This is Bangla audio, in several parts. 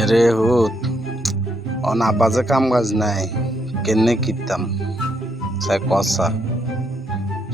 এরে হুত, অন আব্বাজে কাম কাজ নাই, কেনে কিতাম? সে কষা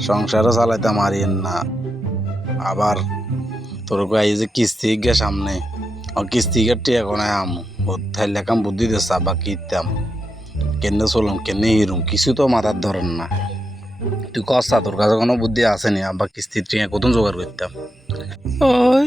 সংসারও চালাইতাম আরিয়েন না। আবার তোর গাই যে কিস্তি গে সামনে ও কিস্তি গে টিয়া কোনায় আম থাইলে কাম বুদ্ধি দিস আব্বা কিতাম কেনে চলুম, কেনে হিরুম কিছু তো মাথার ধরেন না। তুই কষা তোর কাছে কোনো বুদ্ধি আসেনি আব্বা কিস্তি টিয়া কত জোগাড় করতাম? ওই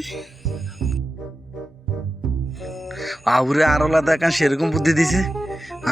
আবুরে আরও আলাদা এখন সেরকম বুদ্ধি দিছে।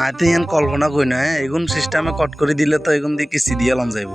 আয় তো ইয়ান কল্পনা কই না এগুন সিস্টেমে কট করে দিলে তো এগুন দিয়ে কিস্তি দিয়ে লাম যাইব।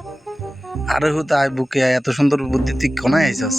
আরে হু তাই বুকে এত সুন্দর বুদ্ধি তুই কোনায় আইসস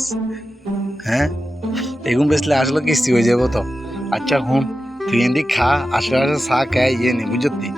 হ্যাঁ? এগুন বেসলে আসলে কিস্তি হয়ে যাব তো। আচ্ছা হুন, তুই এনে খা, আসলে আসলে চা খাই ইয়ে নি বুঝতি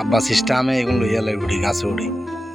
আব্বা সিস্টেমে এগুন লইয়া লাই উঠি গাছে উঠি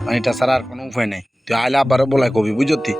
মানে এটা ছাড়া আর কোনো উপায় নেই। তুই আইলে আব্বারে বলাই কবি বুঝতি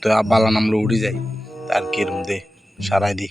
তো? আব্বালা নামলো উড়ি যাই। তার কিরম দে, সারাই দি।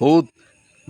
হুত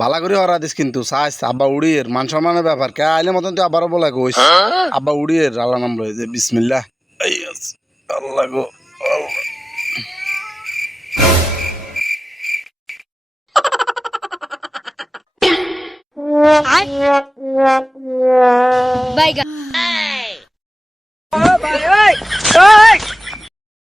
ভালা করে হরা দিস কিন্তু সাইস আব্বা উড়িয়ের মান সম্মানের ব্যাপার। কে আইলে মতন তুই আবারও বলা কইস। আব্বা উড়িয়ের আল্লাহ নাম লই যে বিসমিল্লাহ। এই আছে, আল্লাহ গো আল্লাহ।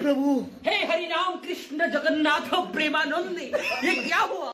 प्रभु हे प्रभु हे हरि राम कृष्ण जगन्नाथ प्रेमानंद ये क्या हुआ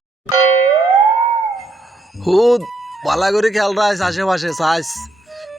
হুত ভালা করে খেয়াল রাখিস আশেপাশে সাইস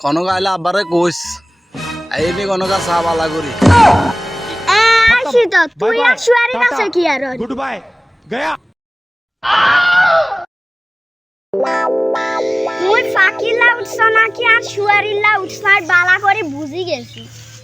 কনক আইলে আব্বারে কইস আইনি কনকা চা ভালা করি আসি তো তুই আর শুয়ারি কাছে কি আর হলি? गुड बाय गया তুই ফাকিলা উঠছ নাকি আর শুয়ারিলা উঠছ আর বালা করে বুঝি গেছি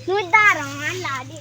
তুই দাঁড়া আমার লাডি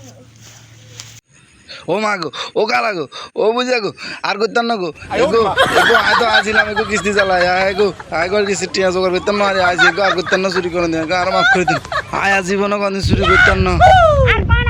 ও মা গো ও কালা গো ও বুঝা গো আর করতাম না গো এগো এগো আয় তো আসিলাম এগো কিস্তি চালাই আয় গো আয় গো কিস্তি টিয়া জোগাড় করতাম না আরে আজ এগো আর করতাম না চুরি করে দিন আর মাফ করে দিন। আয় জীবনে কোনদিন চুরি করতাম না। আর